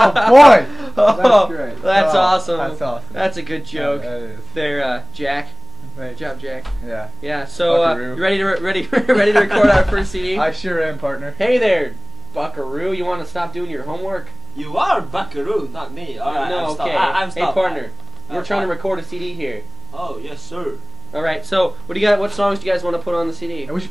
Oh boy! Oh, That's great. That's Oh, awesome. That's awesome. That's a good joke. Yeah, that is. There, uh, Jack. Thanks. Good job, Jack. Yeah. Yeah. So, uh, you ready to re- ready ready to record our first CD? I sure am, partner. Hey there, Buckaroo. You want to stop doing your homework? You are Buckaroo, not me. Alright, no, I'm stop. okay. I, I'm hey, stop. partner. Uh, We're trying to record a CD here. Oh, yes, sir. All right. So, what do you got? What songs do you guys want to put on the CD? And we should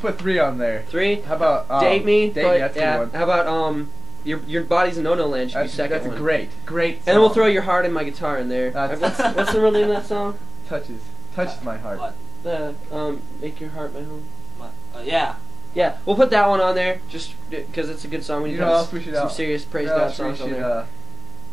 put three on there. Three. How about um, Date me. Date but- me. That's yeah. good one. How about um, your your body's in no no land should That's, be second that's a one. great, great. And then we'll throw your heart and my guitar in there. That's- what's, what's the real name of that song? touches, touches my heart. What? The um, make your heart my home. What? Uh, yeah. Yeah, we'll put that one on there just because it's a good song. We You need know to what have else we some serious praise You know God what else songs on there. uh,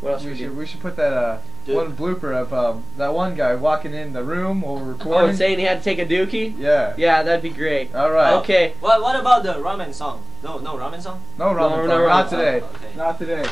what else we we should do? we should put that uh Dude. one blooper of um that one guy walking in the room while we're Oh, recording. and saying he had to take a dookie. yeah. Yeah, that'd be great. All right. Okay. What What about the ramen song? No, no ramen song. No ramen. No, song. no ramen Not song. today. Okay. Not today.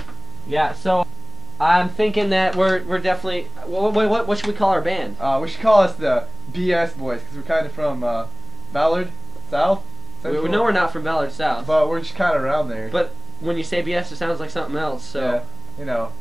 Yeah. So, I'm thinking that we're we're definitely. What what what, what should we call our band? Uh, we should call us the BS boys because we're kind of from uh, Ballard South. We, Central. we know we're not from Ballard South, but we're just kind of around there. but when you say BS, it sounds like something else. So, yeah, you know,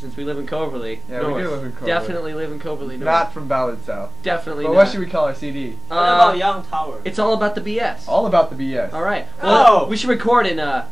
since we live in Coverly, Yeah, we do live in Coverly. Definitely live in Coverly. North. not from Ballard South. definitely. But not. what should we call our CD? What Uh, about Young Tower? It's all about the BS. All about the BS. All right. Well, Oh! we should record in uh,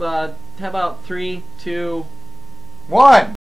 uh, how about three, two, One.